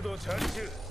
ルドチャージ中。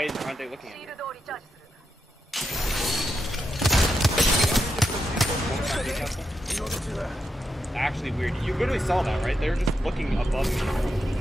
Why aren't they looking at me? Actually weird. You literally saw that, right? They were just looking above me.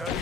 Team 7,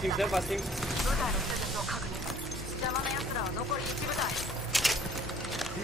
Team 7. 部隊の施設を確認邪魔な奴らは残り一部隊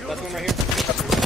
Last one right here.